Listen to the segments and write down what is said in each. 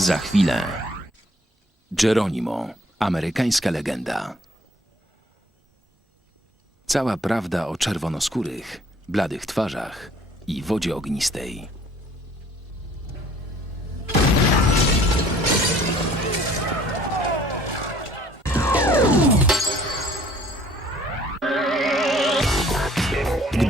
Za chwilę. Geronimo, amerykańska legenda. Cała prawda o czerwonoskórych, bladych twarzach i wodzie ognistej.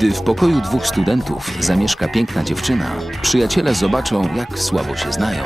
Gdy w pokoju dwóch studentów zamieszka piękna dziewczyna, przyjaciele zobaczą, jak słabo się znają.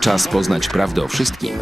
Czas poznać prawdę o wszystkim,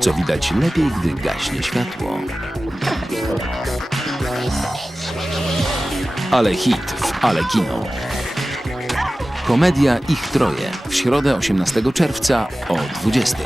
co widać lepiej, gdy gaśnie światło. Ale hit w Ale Kino. Komedia Ich Troje w środę 18 czerwca o 20.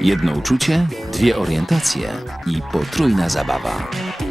Jedno uczucie, dwie orientacje i potrójna zabawa.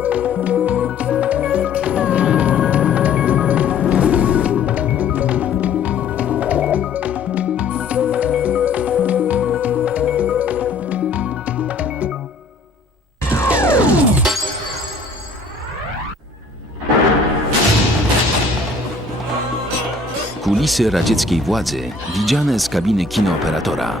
Kulisy radzieckiej władzy widziane z kabiny kinooperatora.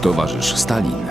Towarzysz Stalin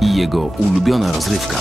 i jego ulubiona rozrywka.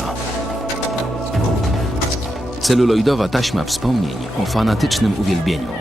Celuloidowa taśma wspomnień o fanatycznym uwielbieniu.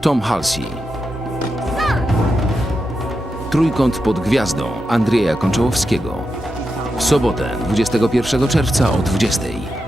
Tom Halsey. Trójkąt pod gwiazdą Andrzeja Konczałowskiego. W sobotę 21 czerwca o 20.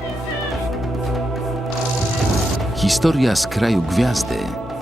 Historia z kraju gwiazdy,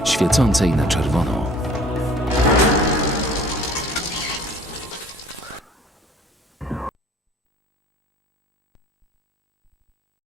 świecącej na czerwono.